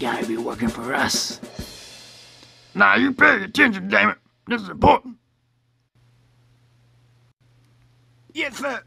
thought this guy be working for us. Now you pay attention, damn it. This is important. Yes, sir.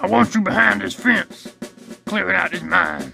I want you behind this fence, clearing out these mines.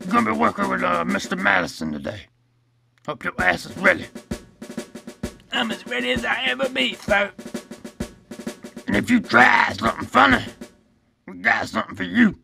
You're gonna be working with uh, Mr. Madison today. Hope your ass is ready. I'm as ready as I ever be, sir. And if you try something funny, we got something for you.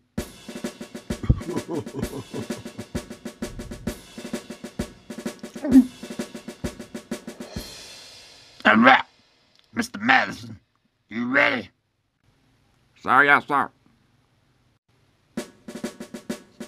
Yes, sir.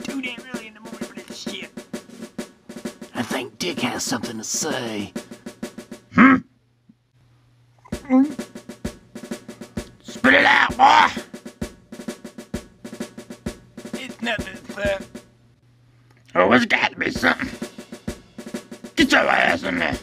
Too damn early in the morning for this shit. I think Dick has something to say. Hmm? Spit it out, boy! It's nothing, sir. Oh, it's got to be something. Get your ass in there.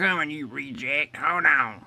Coming, you reject. Hold on.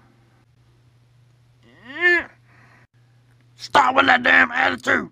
Stop with that damn attitude.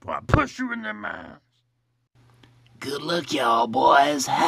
Before I push you in the mines. Good luck, y'all boys.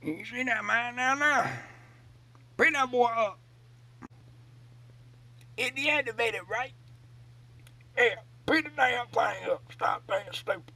You see that man down there? Bring that boy up. It deactivated, right? Yeah, pick the damn thing up. Stop being stupid.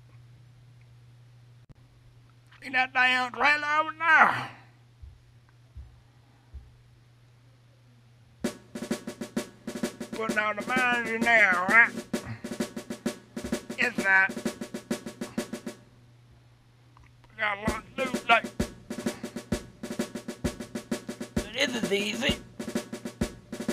See that damn trailer over there? Putting all the mines in there, right? Yes, sir. We got a lot to do today. But this is easy.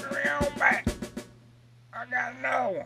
Hurry on back. I gotta know.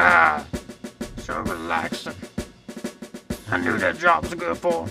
Ah, so relaxing. I knew that job was good for.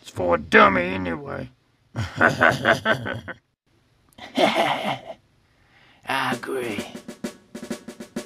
It's for a dummy anyway. I agree.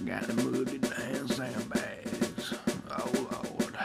Gotta move the damn sandbags. Oh, Lord.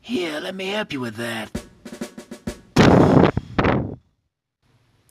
Here, let me help you with that.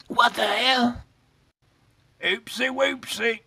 What the hell? Oopsie whoopsie.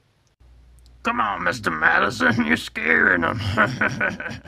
Come on, Mr. Madison, you're scaring them.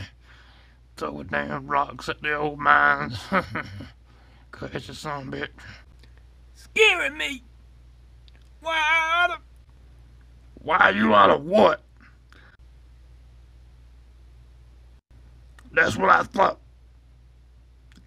Throw damn rocks at the old mines. Catch a son bitch. Scaring me? Why out of... Why you out of what? That's what I thought.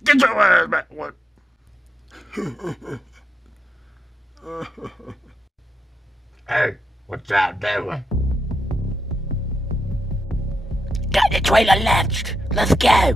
Get your ass back, what? hey, what's out doing? Got the trailer latched. Let's go.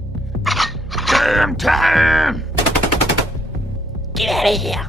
Damn time! Get out of here.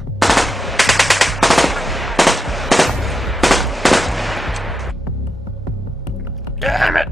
Damn it!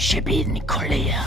Ship isn't clear.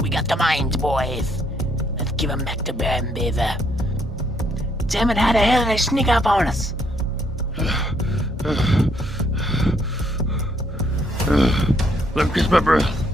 We got the mines, boys. Let's give give 'em back to Barren Beaver. Damn it, how the hell did they sneak up on us? Let me catch my breath.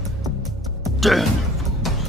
Damn you fools.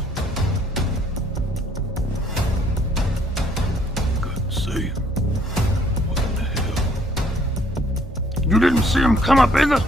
You didn't see him come up either?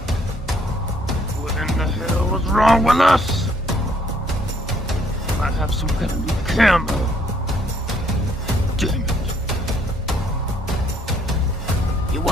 What in the hell was wrong with us? I have some kind of new camera.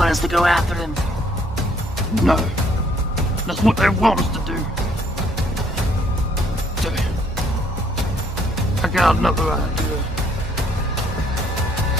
You want us to go after them? No. That's what they want us to do. Damn. I got another idea.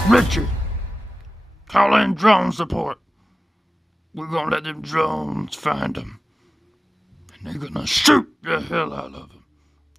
Richard, call in drone support. We're gonna let them drones find them. And they're gonna shoot the hell out of them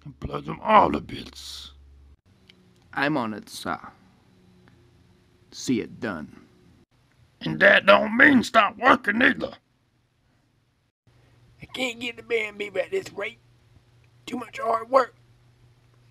and blow them all to bits. I'm on it, sir. see it done. And that don't mean stop working either. I can't get the Barren Beaver at this rate. Too much hard work.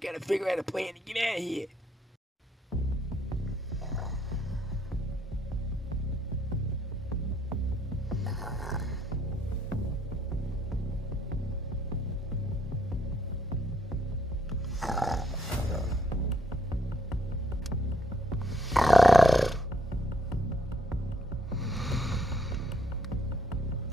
Gotta figure out a plan to get out of here.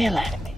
Hell out of me.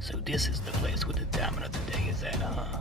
So this is the place where the diamond of the day is at, huh?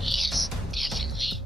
Yes, definitely.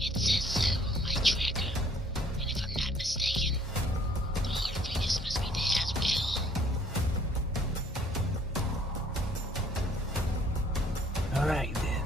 It says so on my tracker. And if I'm not mistaken, the Heart of Venus must be there as well. Alright then.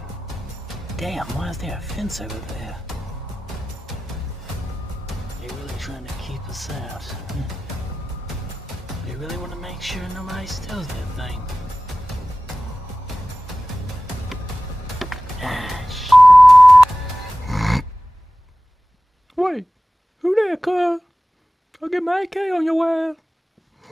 Damn, why is there a fence over there?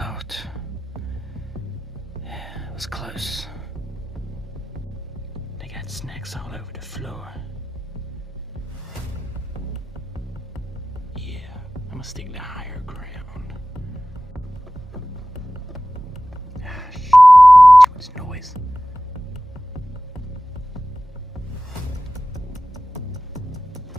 Thought. It was close. They got snacks all over the floor. Yeah, I'm gonna stick to higher ground. Ah, sh- What's noise?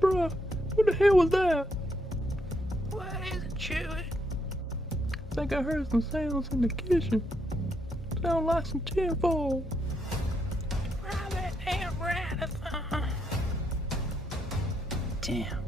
Bruh, what the hell was that? What is it, Chewy? Think I heard some sounds in the kitchen. Sound like some tinfoil. Uh-huh. Damn. Gotta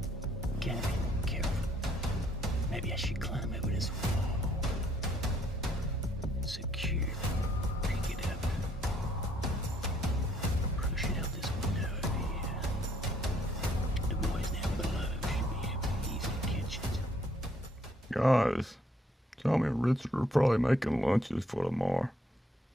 probably making lunches for tomorrow.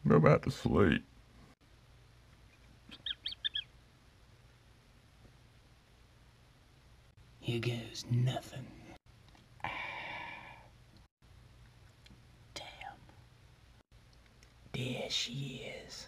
Go back to sleep. Here goes nothing. Damn. There she is.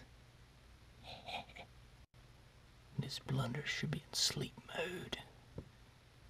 this blunder should be in sleep mode.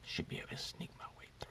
Should be able to sneak my way through.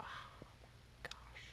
Oh my gosh.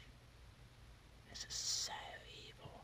This is so evil.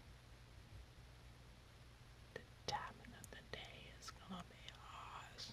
The diamond of the day is gonna be ours.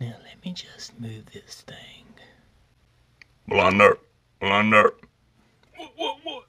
Now let me just move this thing. Blunder, blunder. What, what, what?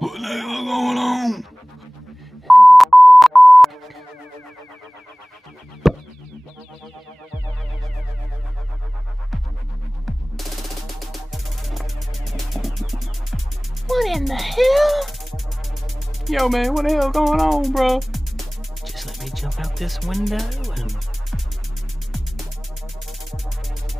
What the hell going on? What in the hell? Yo, man, what the hell going on, bro? Just let me jump out this window and.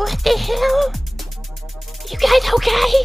What the hell? You guys okay?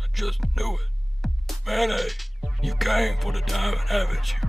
I just knew it. Mayday, you came for the diamond, haven't you?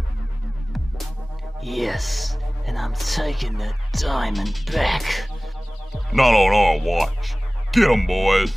Yes, and I'm taking the diamond back. Not on our watch. Get 'em, boys.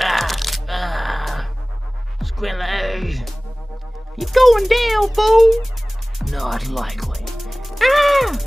Ah, ah. Squillo. You going down, fool? Not likely. Ah!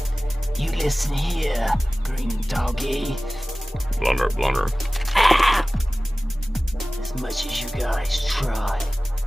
You listen here, green doggy. Blunder, blunder. Ah! As much as you guys try,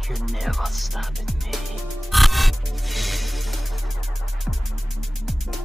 you're never stopping me.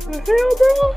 The hell, bro?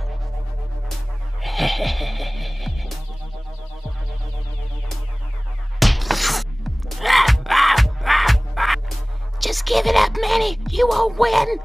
Just give it up, Manny. You won't win.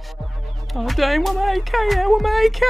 Oh, dang, where my AK at? Where my AK?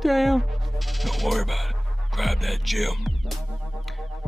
Damn. Don't worry about it. Grab that gem.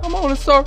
I'm on it, sir.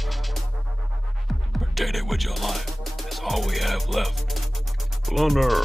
Protect it with your life. That's all we have left. Blunder.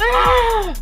Ah!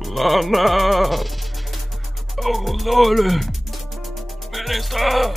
Blunder. Oh, Lordy. Minister.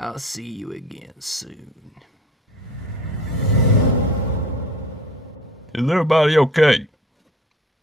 I'll see you again soon. Is everybody okay?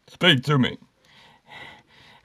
Speak to me.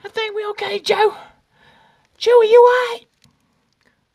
I think we're okay, Joe. Joe, are you alright?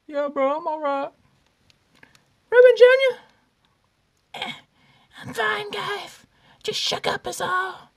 Yeah, bro, I'm alright. Ruben Jr.? I'm fine, guys. Just shook up is all.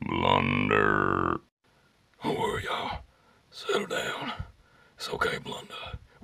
Blunder. Who are y'all. Settle down. It's okay, Blunder.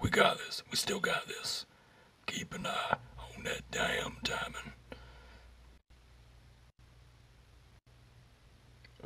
We got this. We still got this. Keep an eye on that damn timing.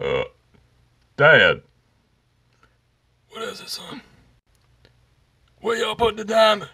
Uh, Dad. What is it, son? Where y'all put the diamond?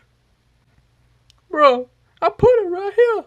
Bro, I put it right here.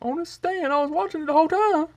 On the stand. I was watching it the whole time.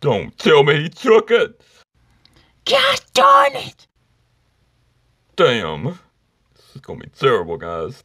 Don't tell me he took it. God darn it! Damn. This is gonna be terrible, guys.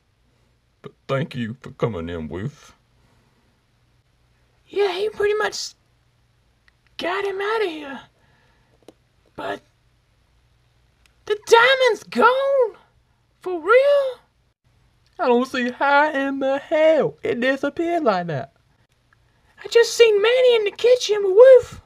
But thank you for coming in, Woof. Yeah, he pretty much got him out of here. But the diamond's gone. For real? I don't see how in the hell it disappeared like that. I just seen Manny in the kitchen with Woof.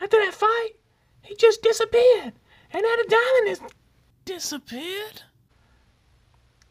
After that fight, he just disappeared. And now the diamond is disappeared.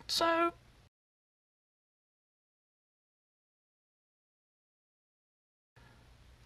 So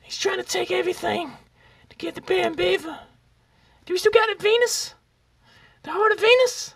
He's trying to take everything to get the Barren Beaver. Do we still got the Venus? The heart of Venus?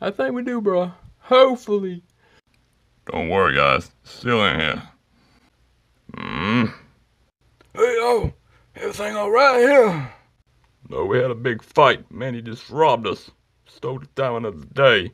I think we do, bro. Hopefully. Don't worry, guys. Still in here. Hmm. Hey, yo. Everything all right here? No, we had a big fight. Man, he just robbed us. Stole the diamond of the day.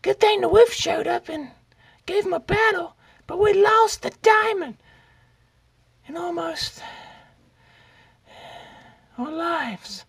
Good thing the wolf showed up and gave him a battle, but we lost the diamond. And almost uh, our lives.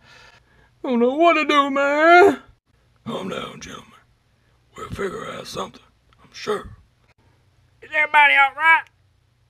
I don't know what to do, man. Calm down, gentlemen. We'll figure out something. I'm sure. Is everybody all right?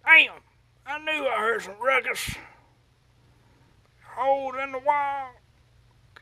Damn, I knew I heard some ruckus. Holes in the wall.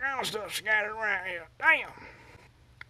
Kind of stuff scattered around here. Damn.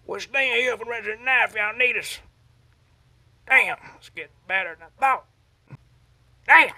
We're staying here for the rest of the night if y'all need us. Damn, it's getting better than I thought. Damn.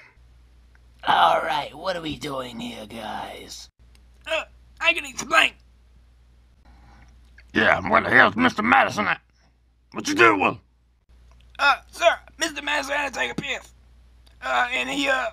All right, what are we doing here, guys? Uh, I can explain. Yeah, where the hell's Mr. Madison at? What you doing? Uh, sir, Mr. Madison had to take a piss. Uh, and he, uh,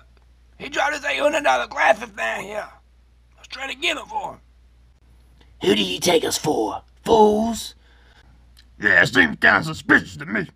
he dropped his $800 glasses down here. I was trying to get them for him. Who do you take us for? Fools? Yeah, it seems kind of suspicious to me.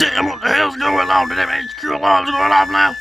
Damn, what the hell's going on to them HQ alarms going off now?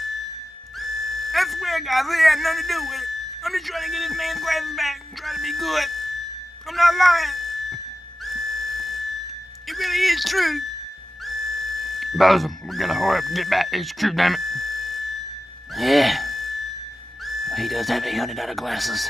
I swear, guys, it had nothing to do with it. I'm just trying to get this man's glasses back and try to be good. I'm not lying. It really is true. Bowser, we gotta hurry up and get back to HQ, damn it. Yeah. He does have $800 glasses.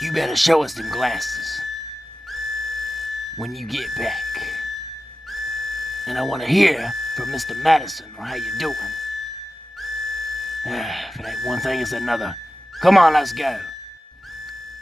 You better show us them glasses. When you get back. And I want to hear from Mr. Madison on how you're doing. Ah, if it ain't one thing, it's another. Come on, let's go.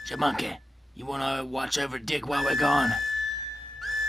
Jamunke, you want to watch over Dick while we're gone?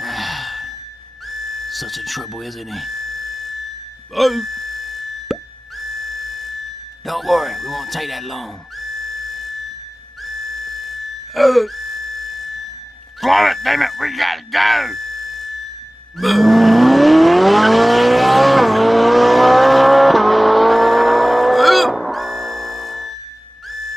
Ah, such a trouble, isn't he? Oh, Don't worry, we won't take that long. Uh, it, damn it, we gotta go.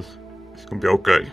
Guys. It's gonna be okay.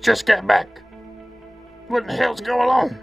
Just got back. What in the hell's going on?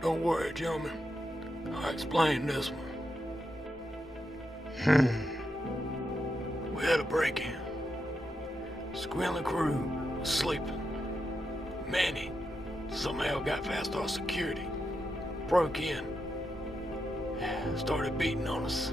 Don't worry, gentlemen. I'll explain this one. Hmm. We had a break in. Squinley crew was sleeping. Manny somehow got past our security, broke in, started beating on us,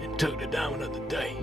and took the diamond of the day.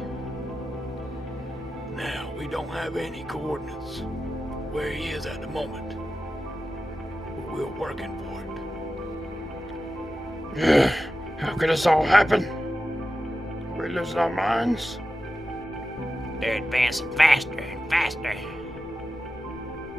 Now, we don't have any coordinates where he is at the moment, but we're working for it. How could this all happen? We're losing our minds? They're advancing faster and faster.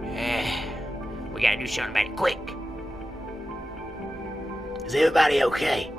Eh, we gotta do something about it quick. Is everybody okay?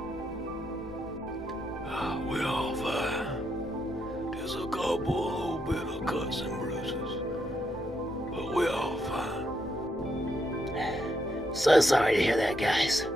So sorry to hear that, guys.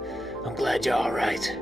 I'm glad you're alright.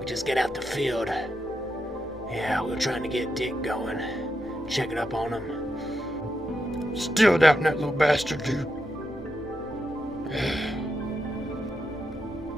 We just get out the field. Yeah, we were trying to get Dick going, checking up on him. Still doubting that little bastard, dude.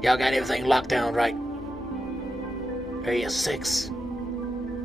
Y'all got everything locked down, right? Area 6.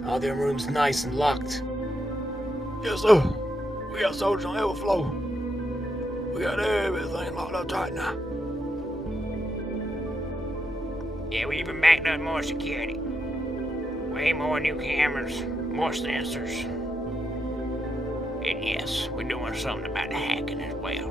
All them rooms nice and locked. Yes, sir. We got soldiers on every floor. We got everything locked up tight now. Yeah, we even backed up more security. Way more new cameras, more sensors. And yes, we're doing something about the hacking as well.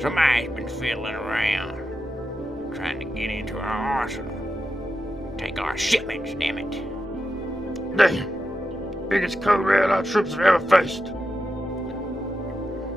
Somebody's been fiddling around, trying to get into our arsenal. Take our shipments, damn it. Damn. Biggest code red our troops have ever faced.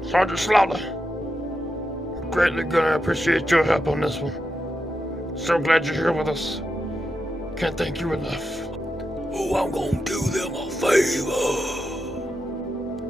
Sergeant Slaughter. Greatly gonna appreciate your help on this one. So glad you're here with us. Can't thank you enough. Oh, I'm gonna do them a favor.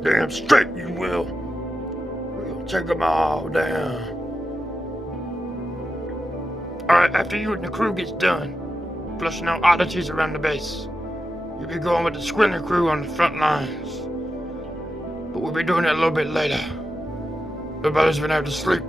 Damn straight you will. We'll take them all down. Alright, after you and the crew gets done, flushing out oddities around the base, you'll be going with the Squinley crew on the front lines. But we'll be doing that a little bit later. Nobody's been able to sleep.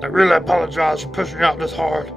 I really apologize for pushing you out this hard.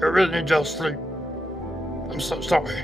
I really need y'all sleep. I'm so sorry.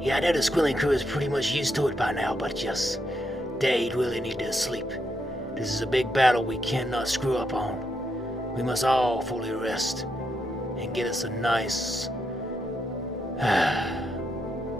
Yeah, I know the Squinley crew is pretty much used to it by now, but just, they really need to sleep. This is a big battle we cannot screw up on. We must all fully rest and get us a nice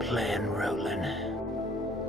plan rolling.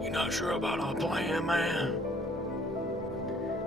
You not sure about our plan, man?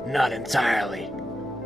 Not entirely.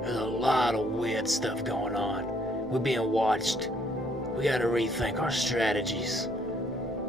There's a lot of weird stuff going on. We're being watched. We gotta rethink our strategies.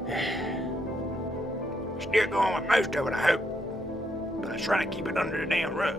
Still going with most of it, I hope. But I was trying to keep it under the damn rug.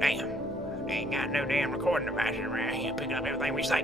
Damn. They ain't got no damn recording devices around here picking up everything we say.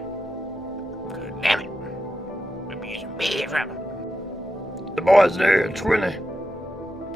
Good damn it. We'll be in some big trouble. The boys there at Twilly,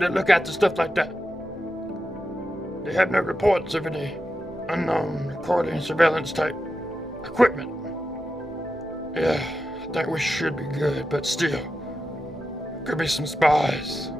they look after stuff like that. They have no reports of any unknown recording surveillance type equipment. Yeah, I think we should be good, but still, could be some spies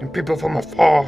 and people from afar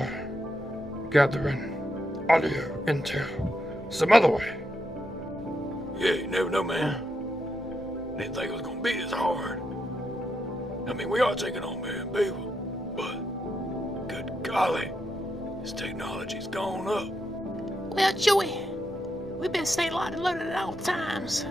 gathering audio intel some other way. Yeah, you never know, man. Didn't think it was gonna be this hard. I mean, we are taking on man Beaver, but good golly, this technology's gone up. Well, Joey, we better stay locked and loaded at all times.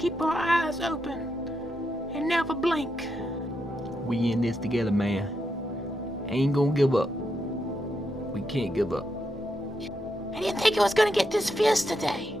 Keep our eyes open and never blink. We in this together, man. Ain't gonna give up. We can't give up. I didn't think I was gonna get this fierce today.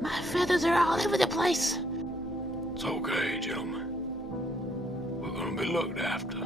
My feathers are all over the place. It's okay, gentlemen. We're gonna be looked after.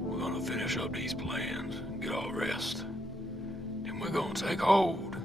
We're gonna finish up these plans and get our rest. Then we're gonna take hold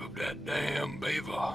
of that damn beaver.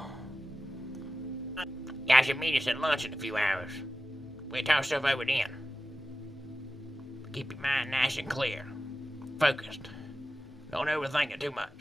Y'all should meet us at lunch in a few hours. We'll talk stuff over then. Keep your mind nice and clear. Focused. Don't overthink it too much.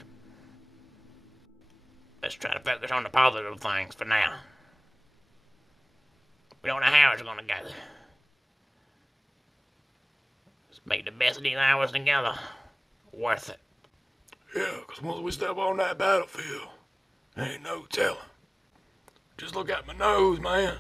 Let's try to focus on the positive things for now. We don't know how it's gonna go. Let's make the best of these hours together. Worth it. Yeah, 'cause once we step on that battlefield, ain't no telling. Just look at my nose, man.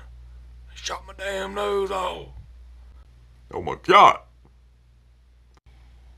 They shot my damn nose off. Oh my god!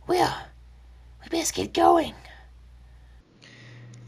Well, we best get going.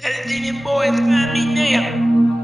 Let's see them boys find me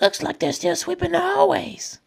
Looks like they're still sweeping the hallways.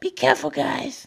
Be careful, guys.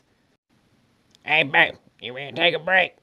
Hey, Bo, you ready to take a break?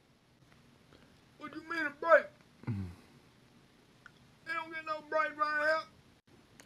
What do you mean a break? They don't get no break right here.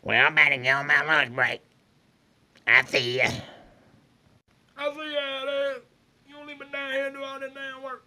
Well, I'm about to get on my lunch break. I see ya. I see how it is. You don't leave me down here and do all that damn work.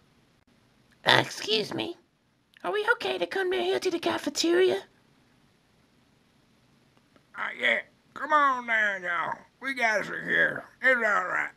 Uh, excuse me. Are we okay to come down here to the cafeteria? Uh, yeah, come on down, y'all. We got us here. It's all right.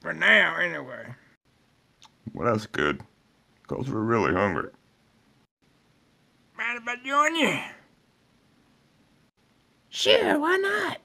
For now, anyway. Well, that's good. Cause we're really hungry. Mind if I join you? Sure, why not?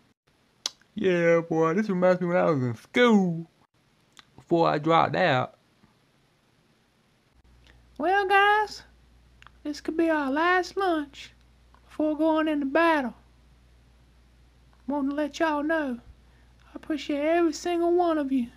yeah, boy, this reminds me when I was in school. Before I dropped out. Well, guys, this could be our last lunch before going into battle. Want to let y'all know I appreciate every single one of you.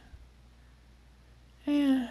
And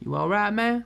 you all right, man?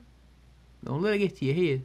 Don't let it get to your head.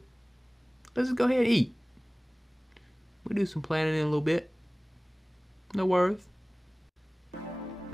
Let's just go ahead and eat. We'll do some planning in a little bit. No worries.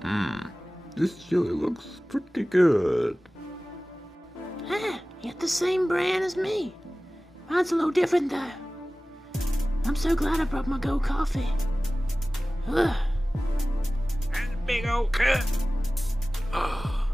Mmm. This chili looks pretty good. Ah, you got the same brand as me. Mine's a little different though. I'm so glad I brought my gold coffee. Ugh. That's a big old cut. Ah,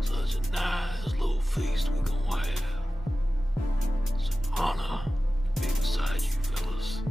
such a nice little feast we gonna have. It's an honor to be beside you fellas.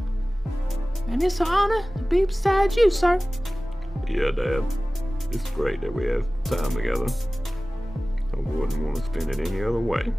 And it's an honor to be beside you, sir. Yeah, Dad. It's great that we have time together. I wouldn't want to spend it any other way.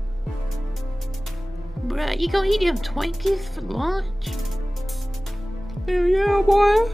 Bruh, you gonna eat them Twinkies for lunch? Hell yeah, boy.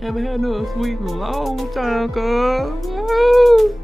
Haven't had no sweet in a long time, cuz. Woo!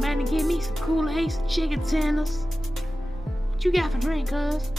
Man, to give me some Kool-Aid, some chicken tenders. What you got for drink, cuz?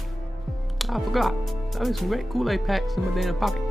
I forgot. I got some great Kool-Aid packs in my damn pocket.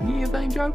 You need anything, Joe?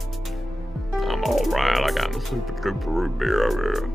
I'm alright. I got my super duper root beer over here.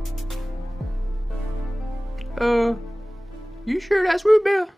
Uh, you sure that's root beer?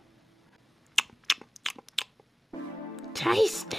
Tasty.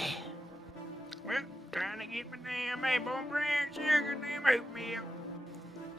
Well, trying to get my damn maple brown sugar damn oatmeal.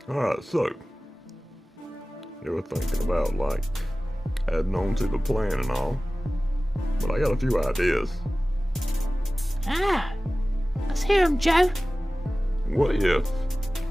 Alright, so. You were thinking about, like, adding on to the plan and all. But I got a few ideas. Ah, let's hear 'em, Joe. What if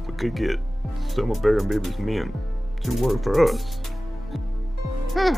we could get some of Barren Beaver's men to work for us? Hmm.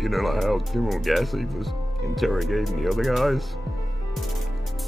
You know, like how General Gassy was interrogating the other guys?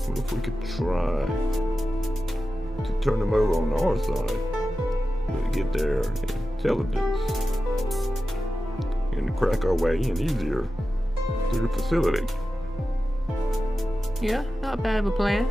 What if we could try to turn them over on our side to get their intelligence and crack our way in easier to the facility? Yeah, not bad of a plan.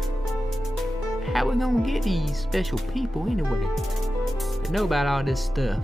How we gonna get these special people anyway? That know about all this stuff.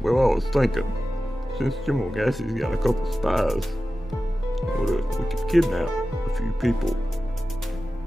Well, I was thinking, since General Gassy's got a couple spies, we could kidnap a few people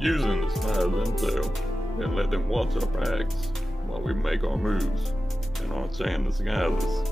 using the spies' intel and let them watch our acts while we make our moves and aren't saying disguises.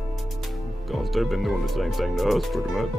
Because they've been doing the same thing to us pretty much.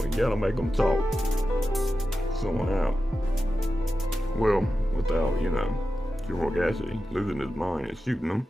We gotta make them talk. Somehow. Well, without, you know, General Gassy losing his mind and shooting them.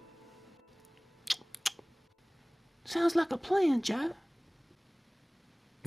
Sounds like a plan, Joe.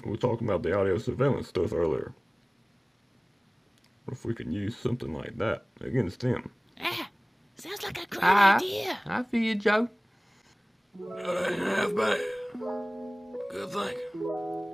We were talking about the audio surveillance stuff earlier. What if we can use something like that against them? Ah, sounds like a great Ah. idea. I feel you, Joe. That ain't half bad. Good thing.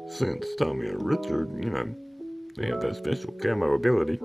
Since Tommy and Richard, you know, they have that special camo ability,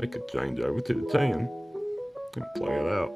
they could change over to the tan and play it out.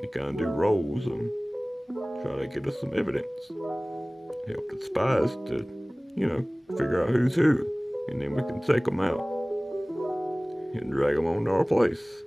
They kind of do roles and try to get us some evidence. Help the spies to, you know, figure out who's who, and then we can take them out and drag them on to our place.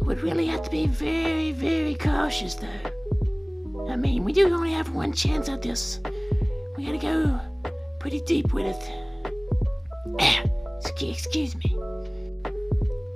We would really have to be very, very cautious, though. I mean, we do only have one chance at this. We gotta go pretty deep with it. Excuse, excuse me.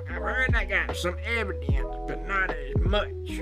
I've heard I got some evidence, but not as much.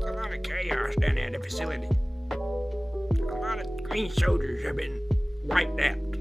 A lot of chaos down at the facility. A lot of green soldiers have been wiped out.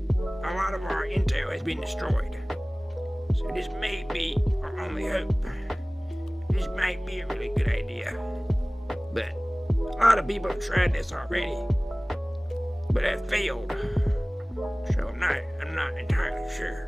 A lot of our intel has been destroyed. So this may be our only hope. This might be a really good idea. But a lot of people have tried this already. But have failed. So I'm not I'm not entirely sure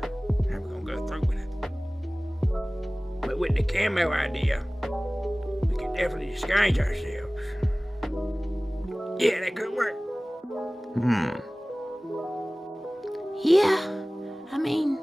how we're gonna go through with it. But with the camo idea, we could definitely disguise ourselves. Yeah, that could work. Hmm. Yeah, I mean,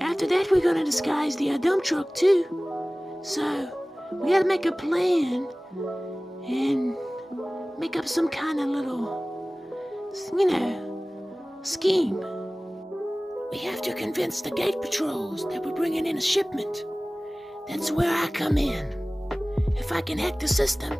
after that, we're gonna disguise the uh, dump truck, too. So, we gotta make a plan and make up some kind of little, you know, scheme. We have to convince the gate patrols that we're bringing in a shipment. That's where I come in. If I can hack the system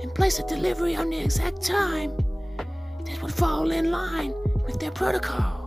and place a delivery on the exact time, that would fall in line with their protocol.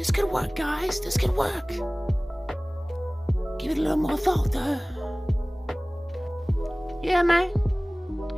This could work, guys. This could work. Give it a little more thought, though. Yeah, man.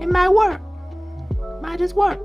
It might work. Might just work.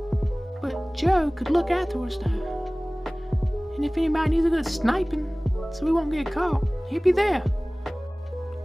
But Joe could look after us, though. And if anybody needs a good sniping, so we won't get caught, he'd be there.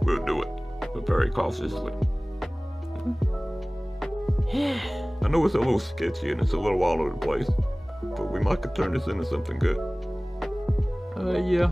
We'll do it, but very cautiously. Yeah. I know it's a little sketchy and it's a little all over the place, but we might could turn this into something good. Uh, yeah.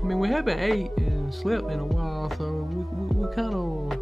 I mean, we haven't ate and slept in a while, so we, we, we're kind of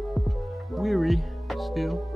weary still.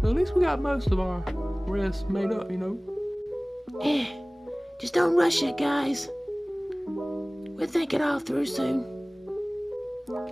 But at least we got most of our rest made up, you know. Yeah. Just don't rush it, guys. We'll think it all through soon.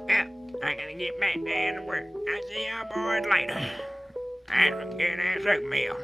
Yeah, I gotta get back down to work. I'll see y'all boys later. I have a good ass oatmeal.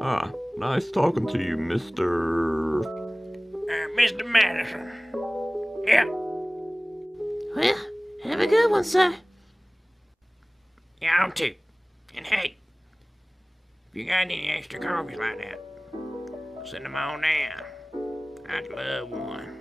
Ah, nice talking to you, Mr. Uh, Mr. Madison. Yeah, Well, have a good one, sir. y'all too. And hey, if you got any extra coffees like that, send them on down. I'd love one.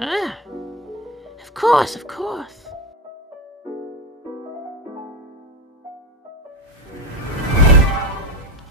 Ah. Of course, of course.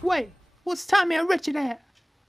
Wait, what's Tommy and Richard at?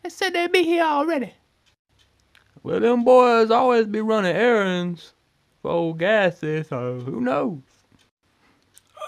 They said they'd be here already. Well, them boys always be running errands for old Gassy, so who knows?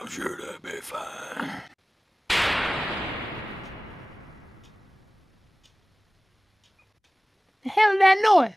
I'm sure that'll be fine. The hell is that noise?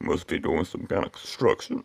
Must be doing some kind of construction.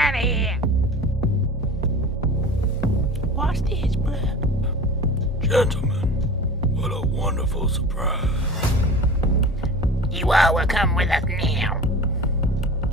Out of here. Watch this, bruh. Gentlemen, what a wonderful surprise. You all will come with us now.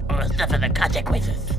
Or suffer the consequences.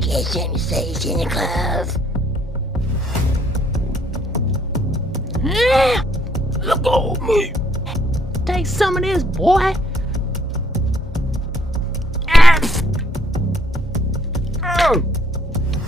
Get sensation, Claus. Ah! Let go of me. Take some of this, boy.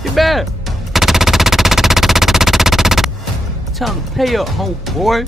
Get back! Time to pay up, homeboy.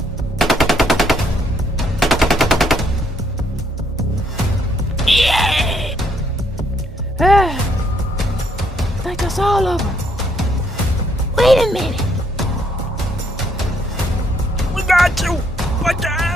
Ah, I think that's all of them. Wait a minute. We got you! Put your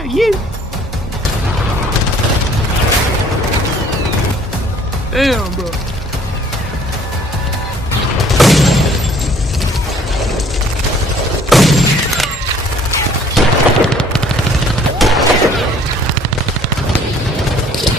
So you. Damn, bro.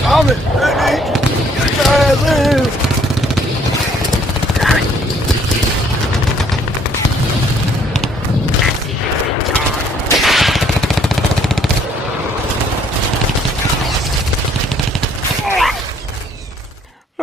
I'm it, ready. Get your ass in.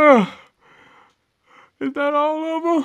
Ah. Is that all of them?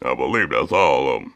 I Oh, believe that's all of them.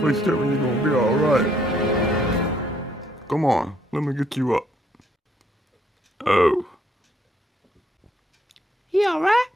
Please tell me you're gonna be alright. Come on, let me get you up. Oh, You alright?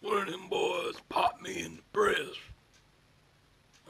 One of them boys popped me in the breast.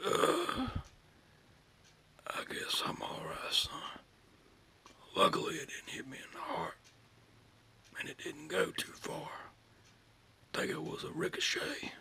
Uh, I guess I'm alright, son. Luckily, it didn't hit me in the heart. And it didn't go too far. think it was a ricochet.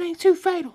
Thank goodness it ain't too fatal.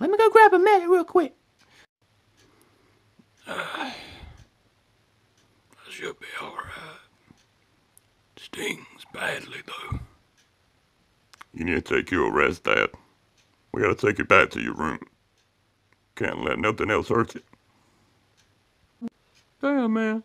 Let me go grab a medic real quick. I should be alright. Stings badly, though. you need to take your rest, Dad. We gotta take you back to your room. Can't let nothing else hurt you. Damn, man.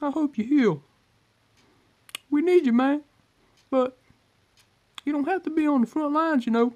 I hope you heal. We need you, man. But you don't have to be on the front lines, you know.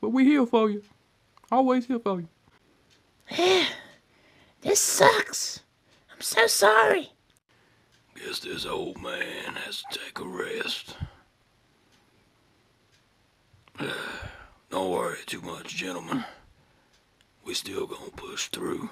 But we here for you. Always here for you. This sucks. I'm so sorry. Guess this old man has to take a rest. Don't worry too much, gentlemen. We still gonna push through.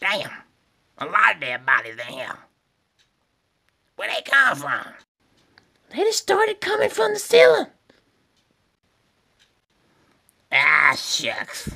Damn. A lot of dead bodies in here. Where they come from? They just started coming from the ceiling. Ah, shucks.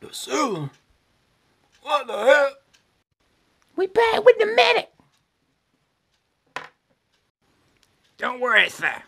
The ceiling? What the hell? We back with the medic. Don't worry, sir.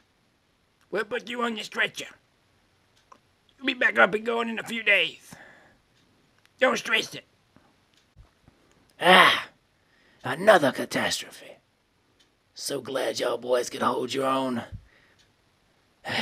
We'll put you on your stretcher. You'll be back up and going in a few days. Don't stress it. Ah, another catastrophe. So glad y'all boys could hold your own.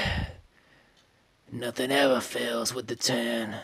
Nothing ever fails with the ten.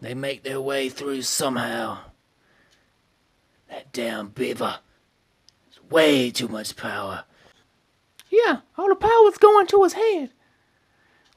They make their way through somehow. That damn beaver. It's way too much power. Yeah, all the power's going to his head.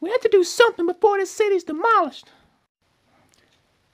We have to do something before this city's demolished.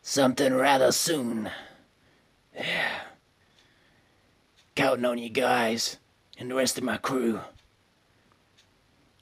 Something rather soon. Yeah. Counting on you guys and the rest of my crew.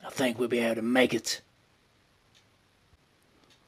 I think we'll be able to make it.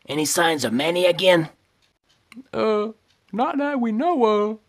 Any signs of Manny again? Uh, not that we know of.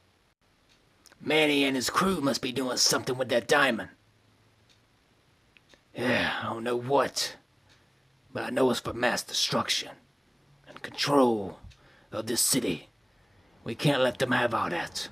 Manny and his crew must be doing something with that diamond. Yeah, I don't know what, but I know it's for mass destruction and control of this city. We can't let them have all that.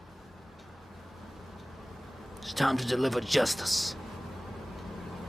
It's time to deliver justice.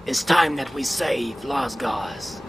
It's time that we save Lozgoz.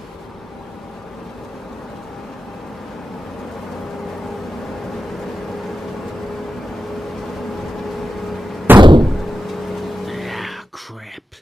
Ah, crap.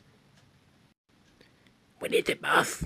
We need it, boss?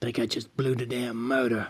Think I just blew the damn motor.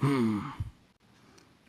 Hmm.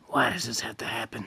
Why does this have to happen?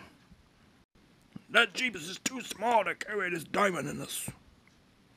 That Jeep is too small to carry this diamond in us.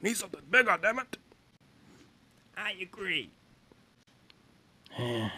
Need something bigger, damn it. I agree. Yeah.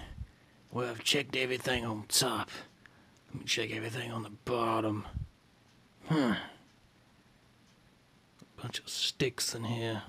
Well, I've checked everything on top. Let me check everything on the bottom. Huh. A bunch of sticks in here.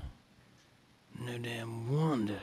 No damn wonder.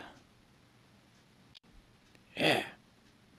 Yeah.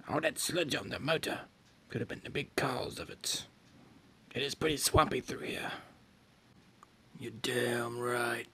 All that sludge on the motor could have been the big cause of it. It is pretty swampy through here. You're damn right.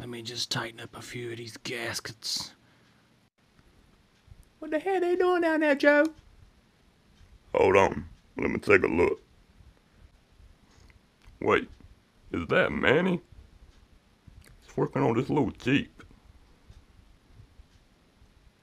Let me just tighten up a few of these gaskets. What the hell they doing down there, Joe? Hold on. Let me take a look. Wait, is that Manny? He's working on this little Jeep.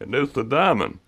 And there's the diamond.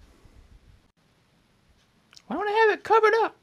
Why don't I have it covered up?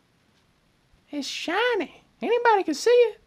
It's shiny. Anybody can see it.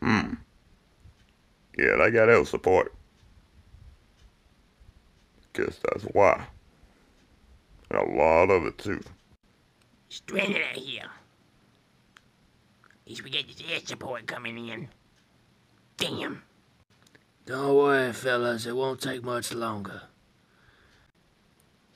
Hmm. Yeah, they got L support. Guess that's why. And a lot of it too. Stranded out here. At least we get this air support coming in. Damn. Don't worry, fellas, it won't take much longer.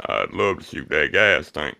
I'd love to shoot that gas tank,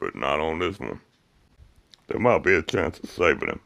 but not on this one. There might be a chance of saving him.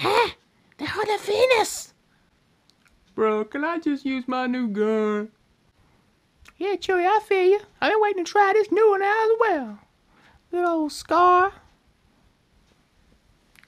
Ah! The Heart of Venus! Bro, can I just use my new gun? Yeah, Chewie, I feel you. I've been waiting to try this new one out as well. Good old Scar.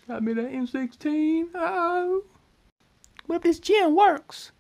Got me that M16. Oh. But if this gym works,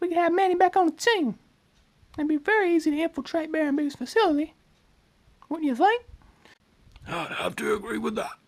we can have Manny back on the team. It'd be very easy to infiltrate Barren B's facility. Wouldn't you think? I'd have to agree with that.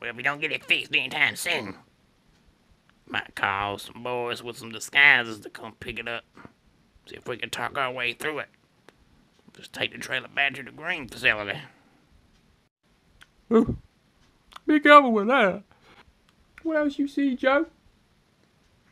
Well, if we don't get it fixed anytime soon, might call some boys with some disguises to come pick it up. See if we can talk our way through it. Just take the trailer back to the green facility. Ooh. Be careful with that. What else you see, Joe?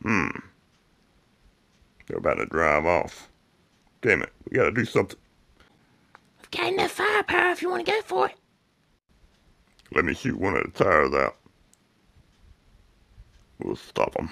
Hmm. They're about to drive off. Damn it, we gotta do something. We've got enough firepower if you want to go for it. Let me shoot one of the tires out. We'll stop them.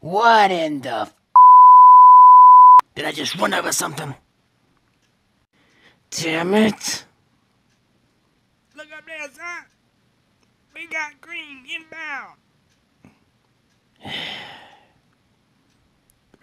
What in the f- Did I just run over something? Damn it. Look up there, son. We got green inbound.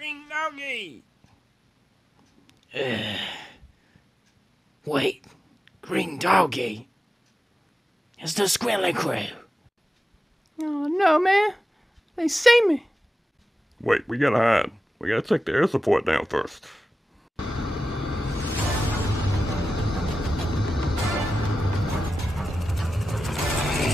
green doggy. Wait, Green Doggy? It's the Squinley Crew. Oh, no, man. They see me. Wait, we gotta hide. We gotta take the air support down first.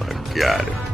I got it.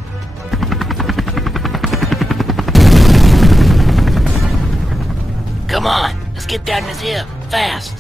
Come on, let's get down this hill, fast.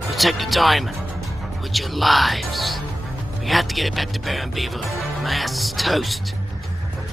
Protect the diamond with your lives. We have to get it back to Barren Beaver. My ass is toast.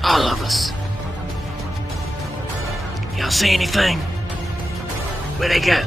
All of us. Y'all see anything? Where'd they go?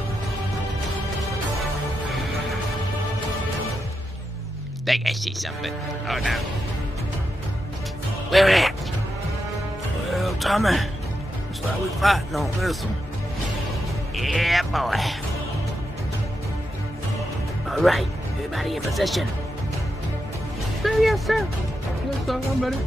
Think I see something. Oh no. Where at? Well, Tommy, looks like we fighting on this one. Yeah, boy. All right, everybody in position. Sir, yes, sir. Yes, sir, I'm ready.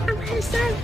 I'm ready, sir.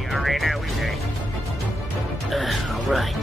You already know we say. Uh, all right.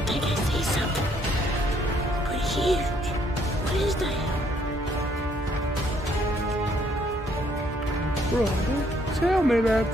I think I see something. Pretty huge. What is that? Bro, don't tell me that.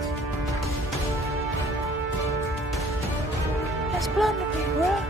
That's Blunderby, bruh.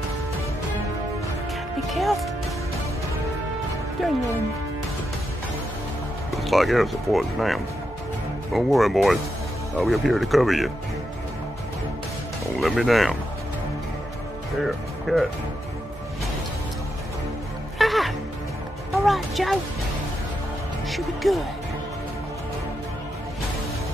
Gotta be careful. Damn. Looks like air support's down. Don't worry, boys. I'll be up here to cover you. Don't let me down. Here, catch. Ah, Alright, Joe. Should be good.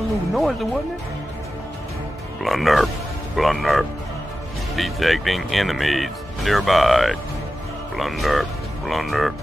A little noisy, wasn't it? Blunder, blunder. Detecting enemies nearby. Blunder, blunder.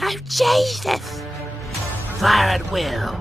Oh, Jesus! Fire at will.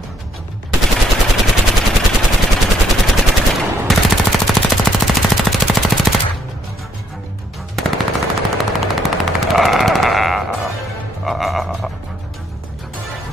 Ah.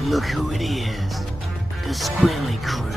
Look who it is. The Squinley crew.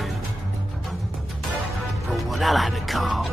Or what I like to call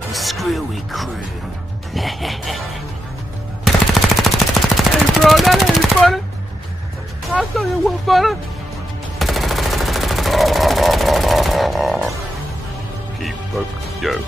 the Screwy crew. Hey, bro, that ain't funny. I'll tell you what funny. Keep focused, Joe.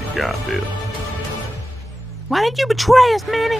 You got this. Why did you betray us, Manny?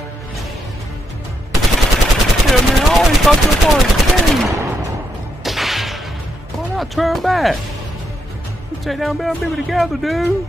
We take down Bell People together, dude.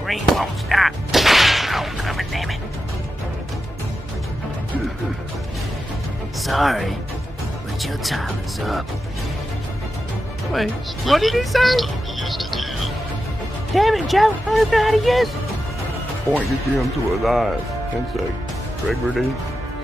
Green won't stop. Oh, coming, damn it. Sorry, but your time is up. Wait, what did he say? Damn it, Joe. I don't know how to use it. Point your gem to his eyes and say, Gregory,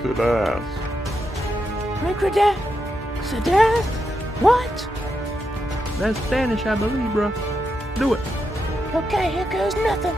sit ass. Regreda? Sedath? What? That's Spanish, I believe, bro. Do it. Okay, here goes nothing.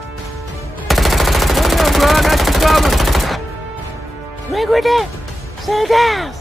Hang on, bro. I got you covered. Regreda? Sedath?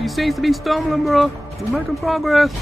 He seems to be stumbling, bro. We're making progress.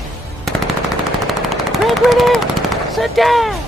Regreda? Sedath?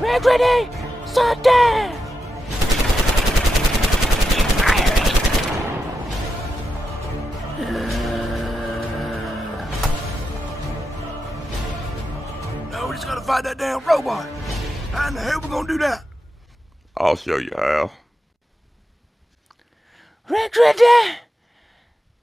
Regreda? Sedath? Fight that damn robot. How in the hell we gonna do that? I'll show you how. Regreda?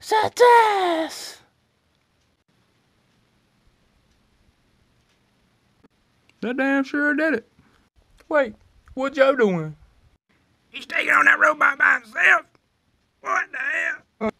Sedath? That damn sure did it. Wait, what Joe doing? He's taking on that robot by himself. What the hell?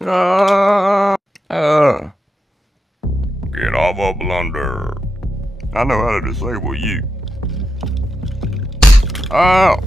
Ah, ah. Get off a Blunder. I know how to disable you. Ow!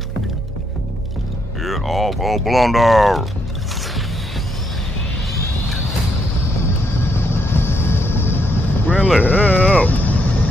Get off of Blunder. Really, help!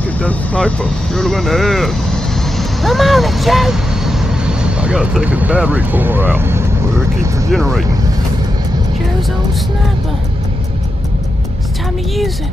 Get that sniper. Shoot him in the head. I'm on it, Joe. I gotta take his battery core out. Where it keeps regenerating. Joe's old sniper. It's time to use it.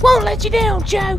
Won't let you down, Joe.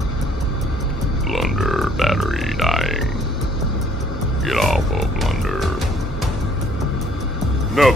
Blunder battery dying. Get off of Blunder. No.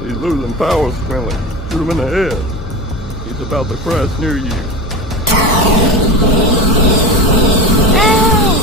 He's losing power, Squinley. Shoot him in the head. He's about to crash near you. Ow!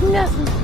There's nothing.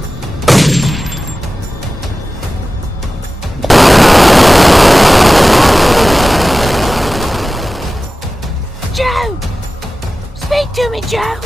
Me, Joe!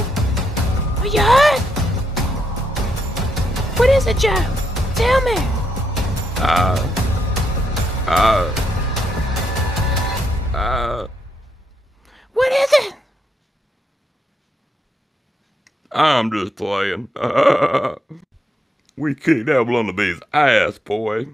Are you hurt? What is it, Joe? Tell me! Ah. Ah. Ah. What is it? I'm just playing. we kicked that Blunder Bee's ass, boy.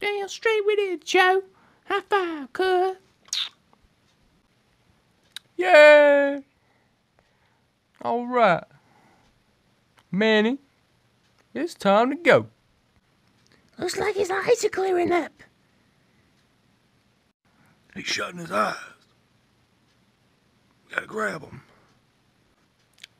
Damn straight we did, Joe. High five, cuz. Yay! All right. Manny, it's time to go. Looks like his eyes are clearing up. He's shutting his eyes. We gotta grab him.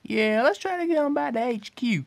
Yeah, let's try to get him back to HQ.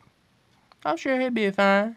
I'm sure he'll be fine.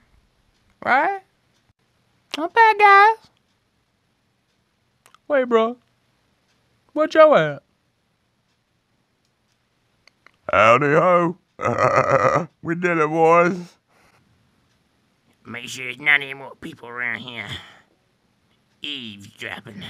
Right? Not bad, guys. Wait, bro. What y'all at? Howdy ho. we did it, boys. Make sure there's not any more people around here. Eavesdropping.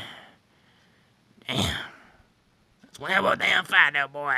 It's way about damn fine, though, boy.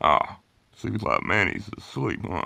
Ah, seems like Manny's asleep, huh?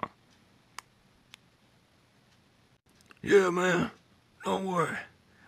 Yeah, man. Don't worry.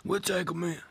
We'll take 'em in.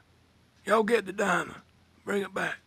Y'all get the diamond. Bring it back.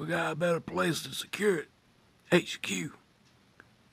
We got a better place to secure it. HQ.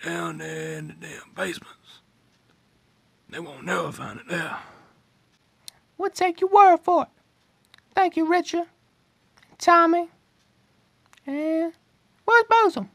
Down there in the damn basements. They won't never find it there. We'll take your word for it. Thank you, Richard. Tommy. And where's Bosom?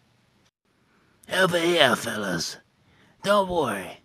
Over here, fellas. Don't worry.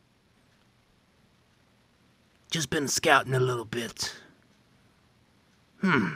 Just been scouting a little bit. Hmm.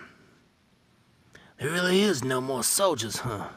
There really is no more soldiers, huh?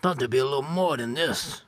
Thought there'd be a little more than this.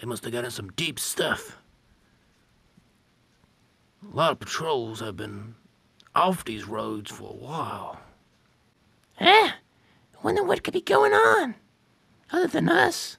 They must have gotten some deep stuff. A lot of patrols have been off these roads for a while. Eh? I wonder what could be going on. Other than us.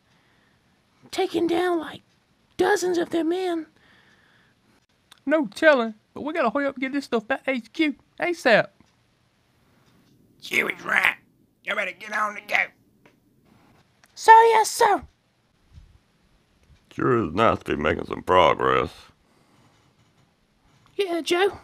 Taking down like dozens of their men. No telling, but we gotta hurry up and get this stuff back HQ ASAP. Chewie's right. You better get on the go. Sir, yes, sir. Sure is nice to be making some progress. Yeah, Joe.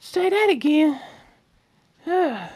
Say that again. Ugh.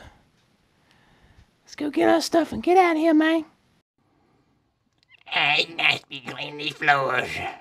Let's go get our stuff and get out of here, man. Hey, nice to be cleaning these floors. Hey,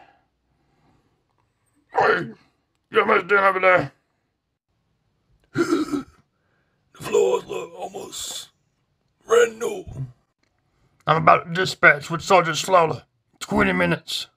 you got much doing over there? The floors look almost brand new. I'm about to dispatch with Sergeant Slaughter. 20 minutes.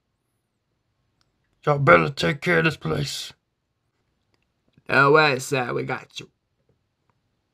Y'all better take care of this place. No way, sir. We got you.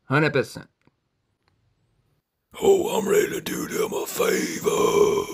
100%. Oh, I'm ready to do them a favor.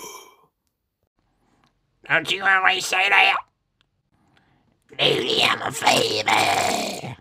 Don't you always say that? Do them a favor.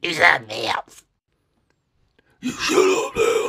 Do something else. You shut up there.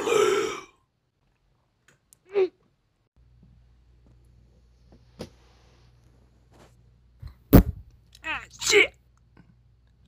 Ah, shit!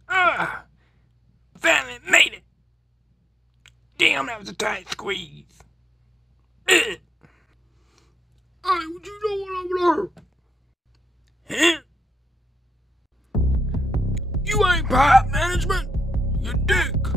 Ah! Finally made it! Damn, that was a tight squeeze. Ugh. Hey, what you doing over Huh? there? You ain't pipe management. You dick.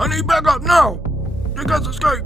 I need backup now. They got to escape.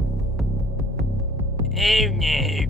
Oh no.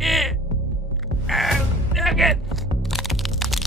Uh, oh, okay.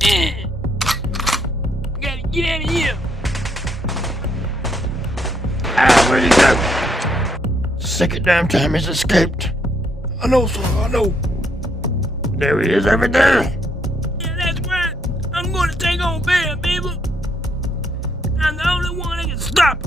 Uh, gotta get out of here. Ah, where'd he go? Second damn time he's escaped. I know, sir. I know. There he is over there. Yeah, that's right. I'm gonna take on Barren Beaver. I'm the only one that can stop him. And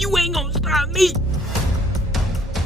you ain't gonna stop me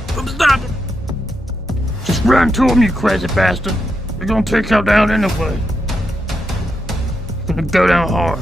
from stopping. Just run to him, you crazy bastard. You're gonna take him down anyway. Gonna go down hard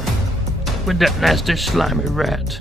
with that nasty slimy rat.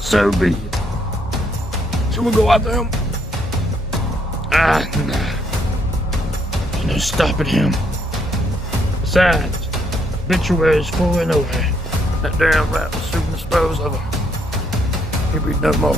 So be it. Should we go after him? Ah, nah. Ain't no stopping him. Besides, obituary's full anyway. That damn rat will soon dispose of him. Be no more.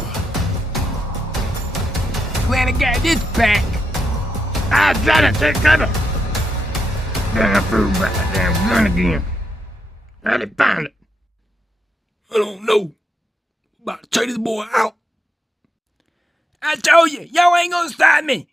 Glad I got this back. Ah, got it, take cover! Damn fool got that damn gun again. How'd he find it? I don't know. About to take this boy out. I told you, y'all ain't gonna stop me.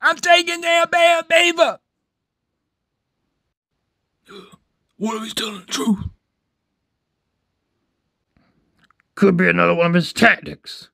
I'm taking that bad Beaver. What if he's telling the truth? Could be another one of his tactics.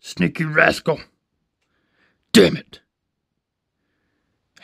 Sneaky rascal. Damn it.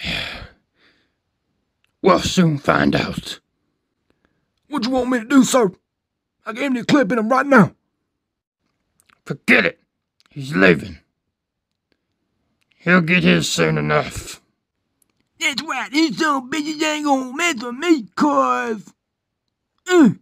We'll soon find out. What you want me to do, sir? I gave him the clip in him right now. Forget it. He's leaving. He'll get his soon enough. That's right, these of bitches ain't gonna mess with me, cuz. Mm.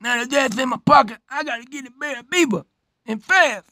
Now that that's in my pocket, I gotta get it Barren Beaver. And fast.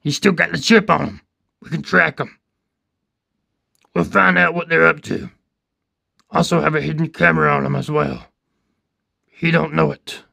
He's still got the chip on him. We can track him. We'll find out what they're up to. Also have a hidden camera on him as well. He don't know it.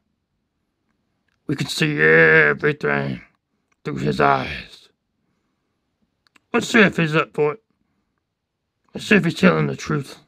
We can see everything through his eyes. Let's see if he's up for it. Let's see if he's telling the truth.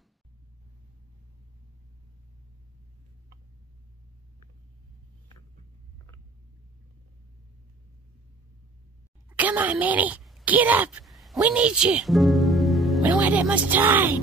Come on, Manny. Get up. We need you. We don't have that much time.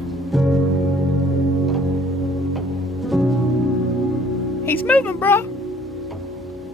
He's moving, bro.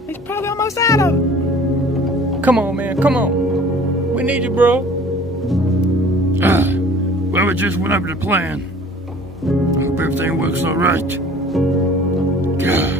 He's probably almost out of it. Come on, man. Come on. We need you, bro. Ah, well, it just went up to plan. I hope everything works all right. God.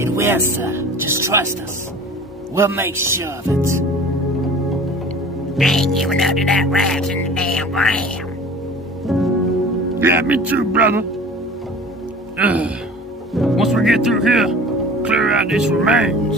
It will, sir. Just trust us. We'll make sure of it. They ain't giving up to that rat in the damn ground. Yeah, me too, brother. Once we get through here, clear out these remains.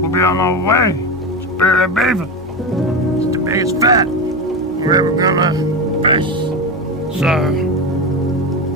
We'll be on our way to Barren Beaver. It's the biggest fight we're ever gonna face. So,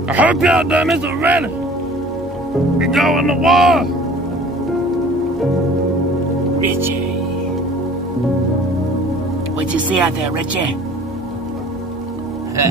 I hope y'all dummies are ready. We going to war. Richie. What you see out there, Richie? Huh.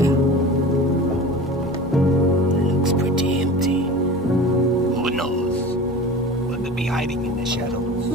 Looks pretty empty. Who knows? What could be hiding in the shadows?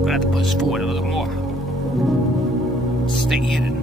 We'll have to push forward a little more. Stay hidden.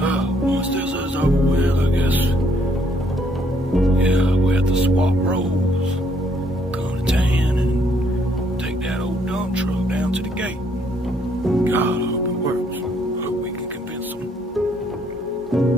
Uh, once this is over with, I guess. Yeah, we have to swap roles. The gate. God, I hope it works. I hope we can convince them.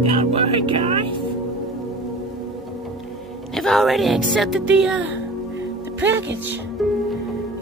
Don't worry, guys. They've already accepted the, uh, the package.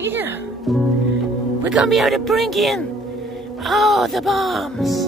Yeah. We're gonna be able to bring in all the bombs.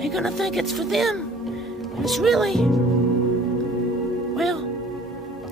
They're gonna think it's for them. But it's really, well,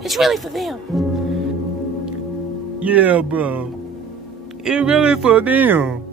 it's really for them. Yeah, bro. It really for them.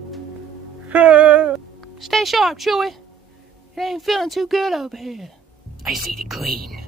Stay sharp, Chewy. It ain't feeling too good over here. I see the green.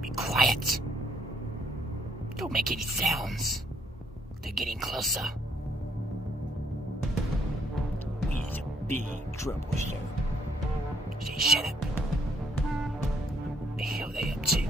Be quiet. Don't make any sounds. They're getting closer. He's a big trouble, sir. Say, shut up. The hell they up to?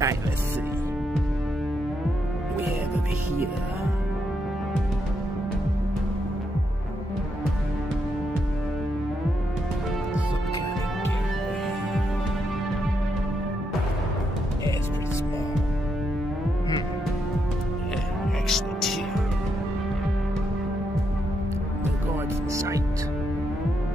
Alright, let's see. We have over here.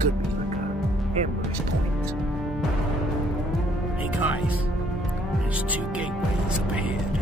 Could be like a ambush point. Hey guys, there's two gateways up ahead.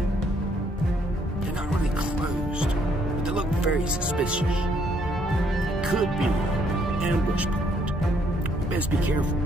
They're not really closed, but they look very suspicious. It could be an ambush point. Best be careful.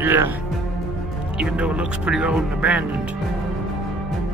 Yeah. Even though it looks pretty old and abandoned,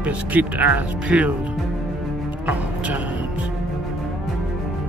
best keep the eyes peeled all times.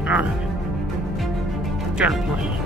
Alright. Got a plan.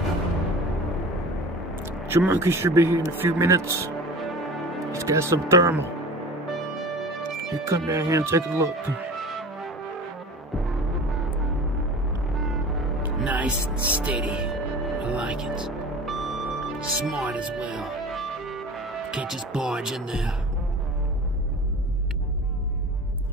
Jamarcus should be here in a few minutes. He's got some thermal. You come down here and take a look. Nice and steady. I like it. Smart as well. Can't just barge in there.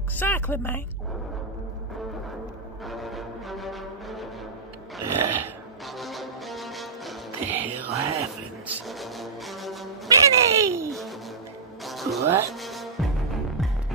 Exactly, man. The hell happens? What?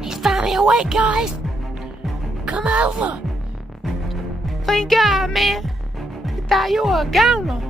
He's finally awake, guys. Come over. Thank God, man. We thought you were a goner.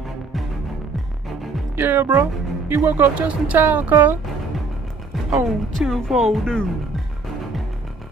Yeah, bro. You woke up just in time, cuz. Oh, two four dude.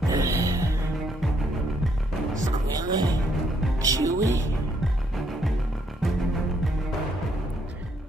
Squinley? Chewy?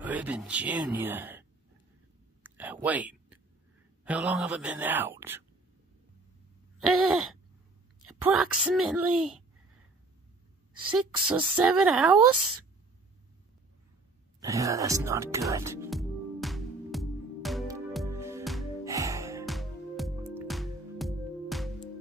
Ribbon Jr. Uh, wait. How long have I been out? Uh, approximately six or seven hours. Yeah, that's not good.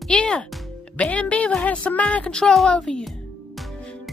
Yeah, Barren Beaver has some mind control over you.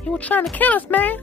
He was trying to kill us, man.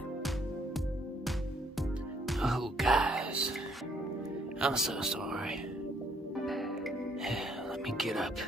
Oh, guys. I'm so sorry. Me get up.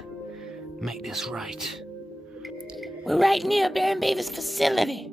Make this right. We're right near Barren Beaver's facility.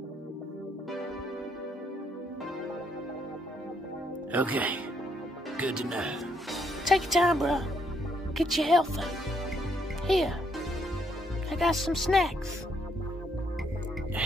Okay. Good to know. Take your time, bro. Get your health up. Here, I got some snacks.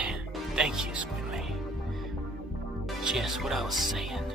Thank you, Squinley. Just what I was saying.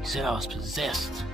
You said I was possessed.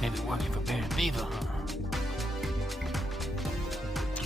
Maybe working for Barren Beaver, huh?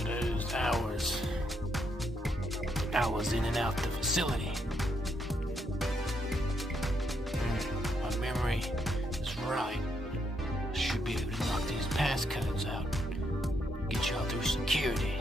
Those hours. Hours in and out the facility. Hmm, My memory is right. I should be able to knock these passcodes out. Get y'all through security.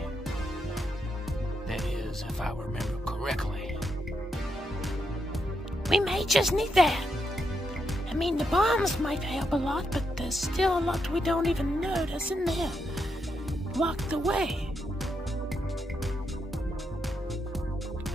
That is, if I remember correctly. We may just need that. I mean, the bombs might help a lot, but there's still a lot we don't even know that's in there. Locked away.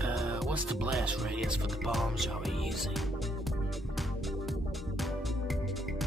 Uh, what's the blast radius for the bombs y'all are using?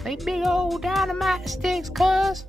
They big old dynamite sticks, cuz.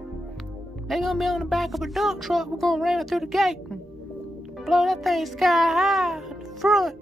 They gonna be on the back of a dump truck. We're gonna ram it through the gate and blow that thing sky high at the front.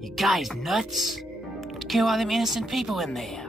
You guys nuts? Kill all them innocent people in there.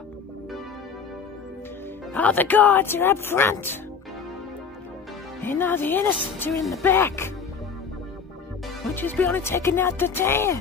All the guards are up front. And all the innocents are in the back. We'll just be only taking out the tan.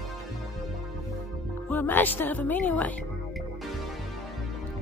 Well, most of them anyway.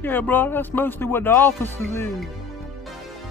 Yeah, bro, that's mostly what the officers is.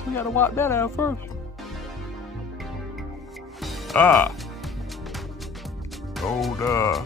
We gotta wipe that out first. Ah. Old, uh.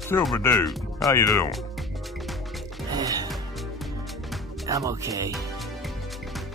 Silver Dude. How you doing? I'm okay.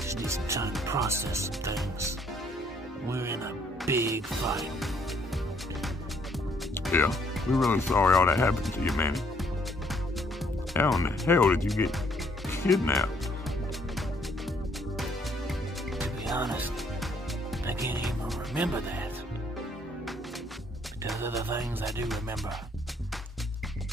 Just need some time to process some things. We're in a big fight. Yeah. We're really sorry all that happened to you, Manny. How in the hell did you get kidnapped? To be honest, I can't even remember that. But there's the things I do remember.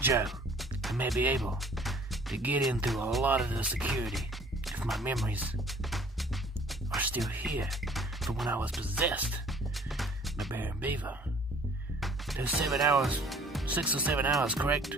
Joe, I may be able to get in through a lot of the security if my memories are still here from when I was possessed by Barren Beaver. Those seven hours, six or seven hours, correct?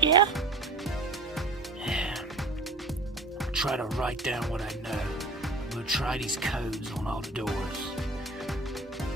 Yeah? Yeah. I'll try to write down what I know. We'll try these codes on all the doors.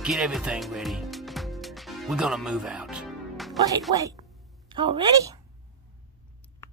Get everything ready. We're gonna move out. Wait, wait. Already?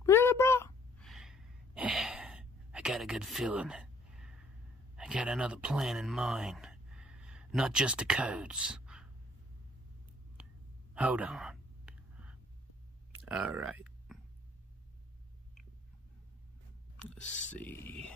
Really, bro? I got a good feeling. I got another plan in mind. Not just the codes. Hold on. All right. Let's see.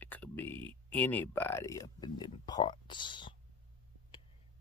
It could be anybody up in them parts.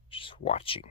Just watching.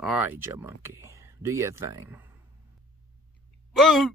All right, Joe Monkey. Do your thing. Whoa!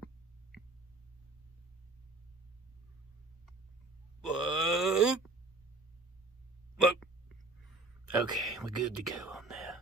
Whoa! Whoa! Okay, we're good to go on there.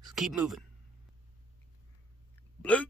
Let's keep moving. Blue!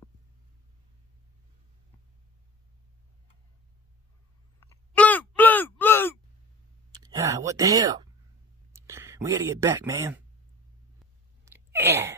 Blue, blue, blue! Ah, what the hell? We gotta get back, man. Yeah.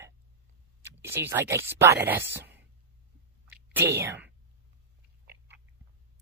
It seems like they spotted us. Damn.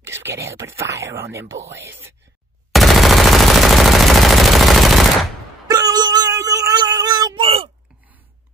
Guess we gotta help open fire on them boys.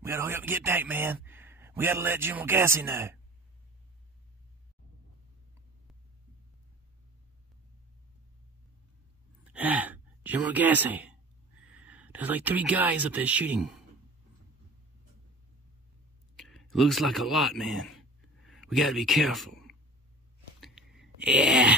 We gotta hurry up and get back, man. We gotta let Jim Gassi know. Ah, Jim Gassi. There's like three guys up there shooting. Looks like a lot, man. We gotta be careful. Yeah.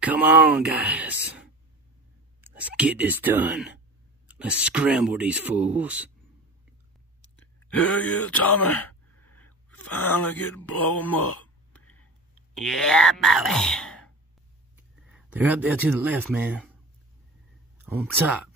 Come on, guys. Let's get this done. Let's scramble these fools. Hell yeah, Tommy. We finally get to blow 'em up. Yeah, boy. They're up there to the left, man. On top.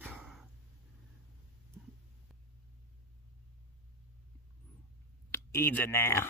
Easy now.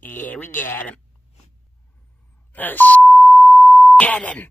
Yeah, we got him. Uh, get him.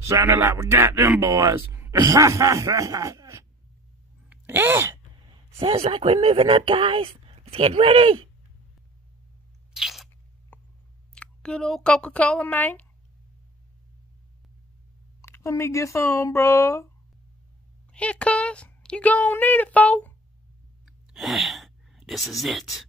Sounded like we got them boys. Yeah. Sounds like we're moving up, guys. Let's get ready. Good old Coca Cola, man. Let me get some, bro. Here, cuz. You gon' need it, fo. This is it.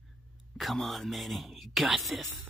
Come on, Manny. You got this.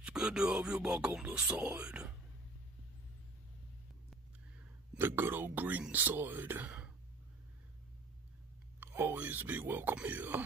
It's good to have you back on the side. The good old green side. Always be welcome here.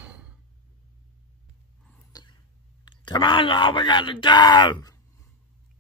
Come on, now, we gotta go!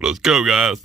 Let's go, guys.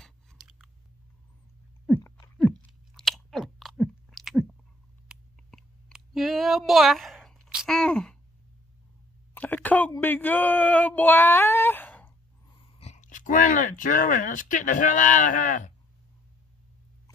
Yeah, boy. Mm. That Coke be good, boy. Squinley, Chewy, let's get the hell out of here.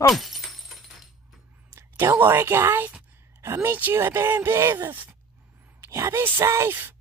Oh, Don't worry, guys. I'll meet you up there in Beavis. Y'all be safe.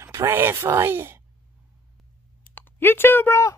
I'm praying for you. you too, bro.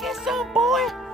Get some, boy.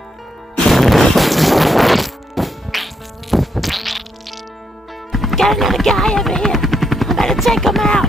Got another guy over here. I better take him out.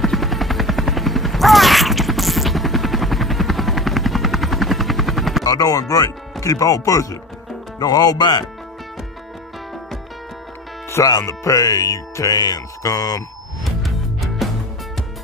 I'm doing great. Keep on pushing. Don't hold back. Time to pay, you can, scum.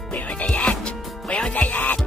Where are they at? Where are they at?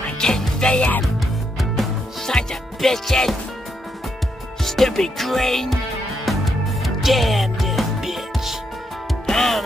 I can't see them. Sons of bitches. Stupid green. Damn. Oh,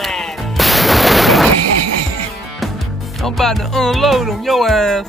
I'm I'm about to unload on your ass.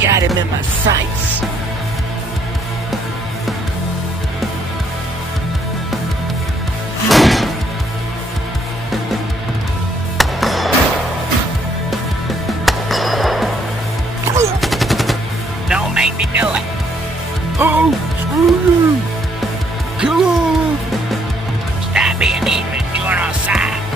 Got him in my sights.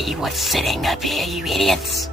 You what's sitting up here, you idiots?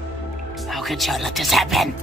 How could you let this happen?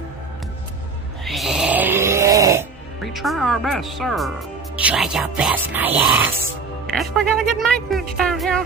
We try our best, sir. Try your best, my ass. Guess we gotta get maintenance down here.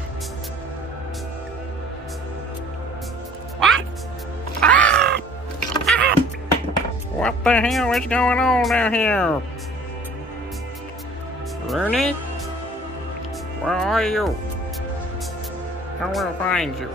What? Ah! Ah! What the hell is going on down here? Rooney? Where are you? I will find you.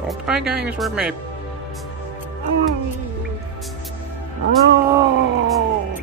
Don't play games with me. Oh.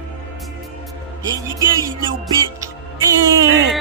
There you go, you little bitch. Eh.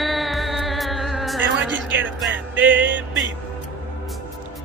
now I just gotta find bad people.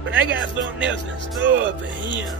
But I got something else in store for him.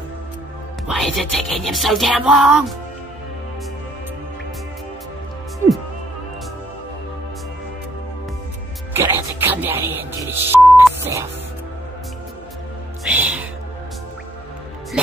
Why is it taking him so damn long?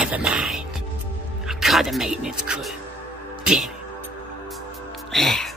Never mind. I'll call the maintenance crew. Damn it. Ah,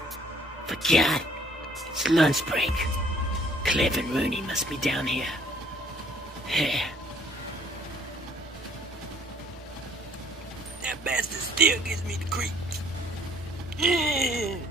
Forgot. It's lunch break. Cleve and Rooney must be down here. That bastard still gives me the creeps. Yeah.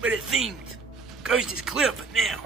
But it seems coast is clear for now.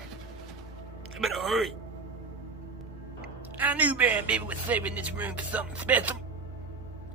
I better hurry. I knew Barren Beaver was saving this room for something special.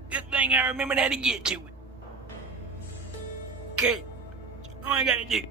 Good thing I remembered how to get to it. Okay, all I gotta do,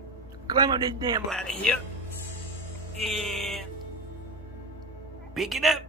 climb up this damn ladder here, and pick it up.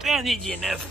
Sounds easy enough.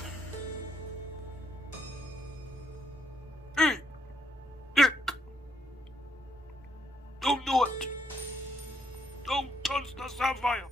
Hey, don't do it. Don't touch the sapphire.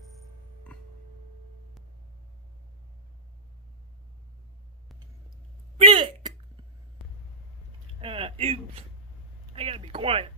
Uh, oops. I gotta be quiet.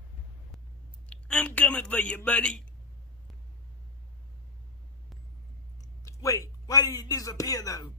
I'm coming for you, buddy. Wait, why did he disappear, though?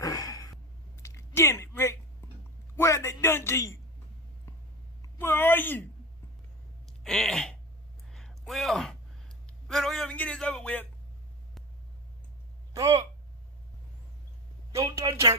Damn it, Rick. What have they done to you? Where are you? Eh. Well, better up and get this over with. Oh. Don't touch her.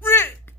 Rick!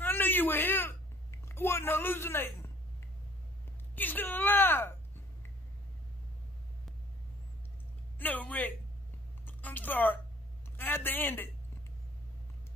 I knew you were here. I wasn't hallucinating. You still alive? No, Rick. I'm sorry. I had to end it.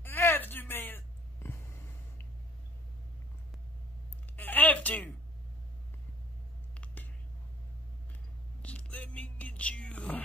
I have to, man. I have to. Just let me get you.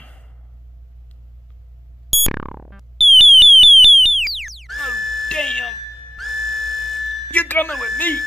You're coming with me.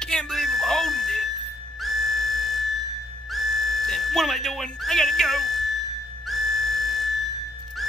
Can't believe I'm holding this. Damn, What am I doing? I gotta go.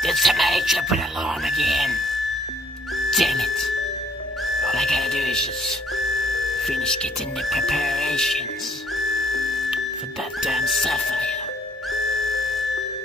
Did somebody trip an alarm again? Damn it. All I gotta do is just finish getting the preparations for that damn sapphire.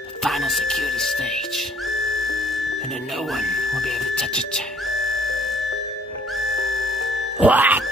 The final security stage. And then no one will be able to touch it. What?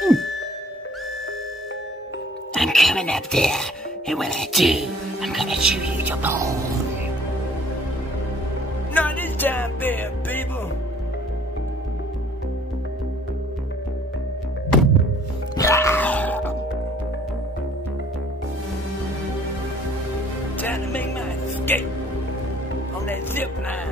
Hmm. I'm coming up there, and when I do,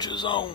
boy britches on.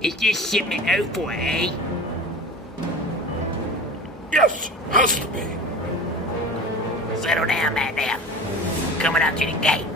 Is this shipment over, eh? Yes, has to be. Settle down back there. Coming up to the gate.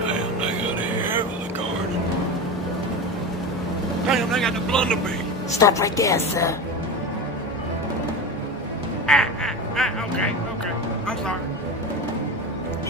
Damn, they got a hair of the garden. Damn, they got the blunder bee. Stop right there, sir.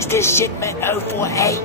Is this shipment 048?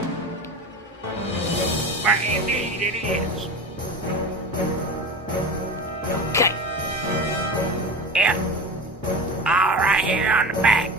Why, indeed it is. Okay. Yeah. All right here on the back.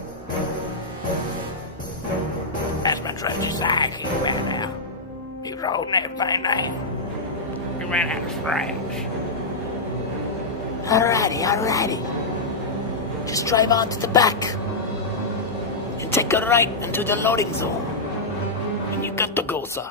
That's my trusty sidekick right now. He's holding everything down. He ran out of scraps. Alrighty, alrighty. Just drive on to the back. Take a right into the loading zone. And you got to go, sir.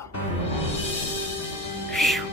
Phew.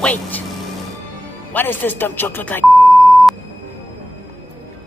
Wait! Why does this dump truck look like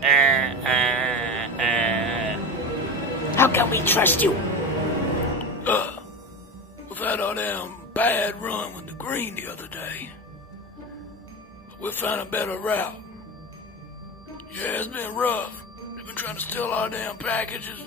Uh, uh, uh. How can we trust you? Found a better route. Yeah, it's been rough. They've been trying to steal our damn packages,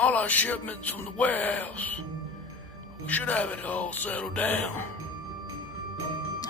all our shipments from the warehouse. We should have it all settled down.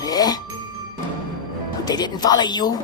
Yeah? But they didn't follow you?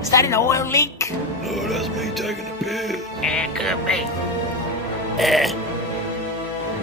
Is that an oil leak? No, that's me taking the piss. Yeah, could be. Uh,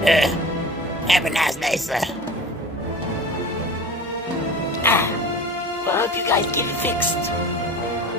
uh, have a nice day, sir. Ah, well, I hope you guys get it fixed.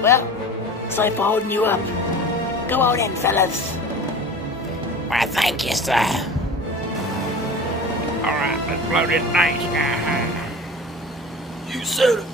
Well, sorry for holding you up. Go on in, fellas. Well, thank you, sir. All right, let's blow this thing. You said it.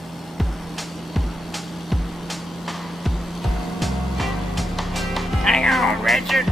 Hang on, Richard.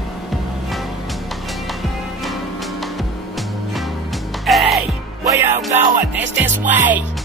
Hey, where y'all going? It's this way.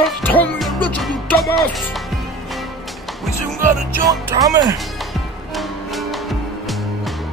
That's Tommy and Richard, you dumbass! We soon got a jump, Tommy.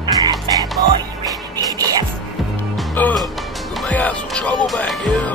Ah, fat boy, you really need this. Uh, we may have some trouble back here.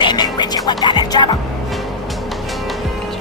Damn it, Richard, what kind of trouble?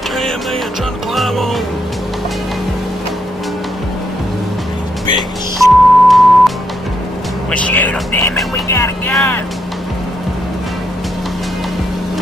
Damn man trying to climb on. Big shit. Well, shoot him, damn it, we gotta go.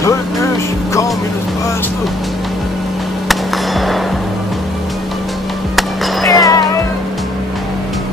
Take this, you communist bastard.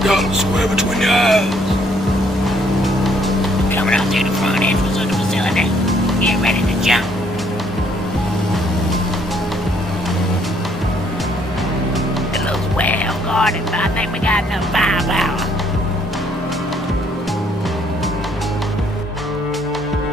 Got him square between the eyes. Coming out through the front entrance of the facility. Get ready to jump. It looks well guarded, but I think we got enough firepower.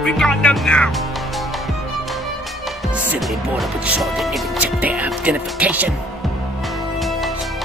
We got them now. Up with short didn't even check their identification.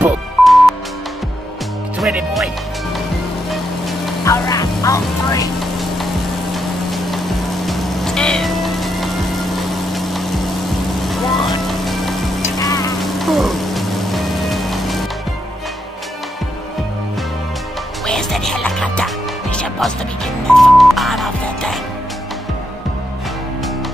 Bull. It's ready, boy. All right, on three.